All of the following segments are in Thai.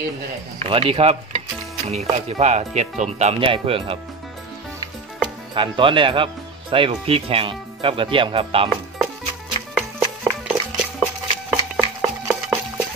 ยืนก็ได้ครับสวัสดีครับวันนี้ข้าวสีผ้าเทียดสมตำย่ายเพื่องครับขั้นตอนแรกครับ ใส่บุกพริกแห้งกับกระเทียมครับตำ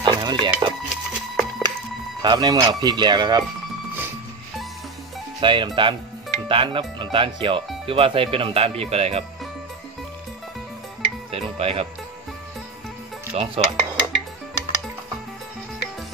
ทำให้มันแหลกครับ ครับในเมื่อพริกแหลกแล้วครับ ใส่น้ำตาลน้ำตาลครับน้ำตาลเขียวหรือว่าใส่เป็นน้ำตาลปี๊บก็ได้ครับ ใส่ลงไปครับสองส่วน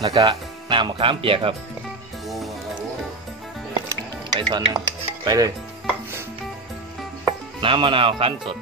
แล้วก็ น้ำมะขามเปียกครับ ไปซ้อนนึงไปเลย น้ำมะนาวคั้นสด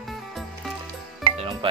ใส่ลงไป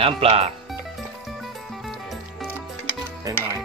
น้ำปลาเล็กน้อย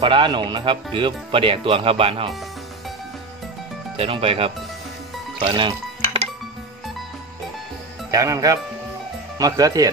ปลาร้าหนงนะครับ หรือปลาแดกตวงครับบานเฮาใส่ลงไปครับส่วนหนึ่งจากนั้นครับมะเขือเทศ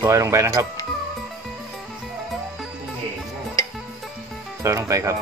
ซอยลงไปนะครับซอยลงไปครับ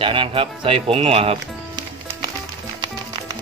จากนั้นครับใส่ผงนัวครับ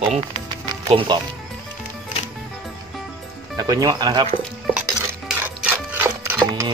ผงกลมกล่อมแล้วก็ยั่วนะครับ นี่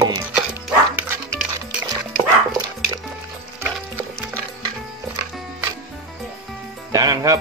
จากนั้นครับ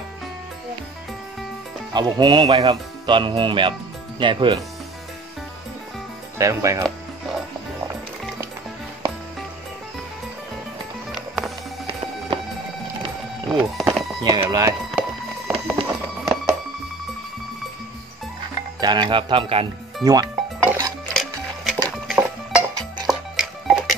เอาบกฮุงลงไปครับ ตอนบกฮุงแบบใหญ่เพิ่งใส่ลงไปครับอู้เงี้ยแบบไรจากนั้นครับทำการยั่ว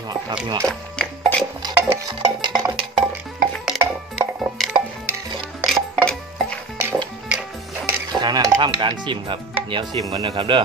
ยั่วครับยั่วจ ทำการซิมครับเดี๋ยวซิมกันนะครับเด้อ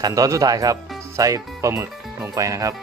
ขั้นตอนสุดท้ายครับ ใส่ปลาหมึกลงไปนะครับ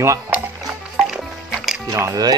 ยั่วพี่น้องเอ้ย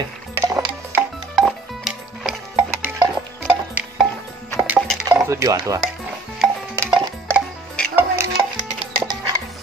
สุดยอดตัว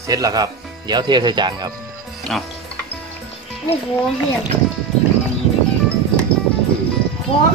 เสร็จแล้วครับ เดี๋ยวเทใส่จานครับเอาโอ้โหเหี้ยพร้อม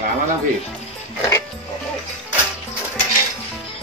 หลามาแล้วพี่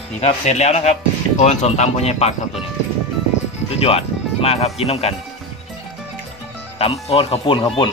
นี่ครับเสร็จแล้วนะครับโอนสมตำพญายปักครับตัวนี้สุดยอดมากครับกินน้ำกันตำโอนข้าวปุ้นข้าวปุ้น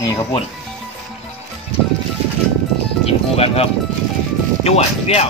นี่ข้าวปุ้นกินคู่กันครับจวดอีกแล้ว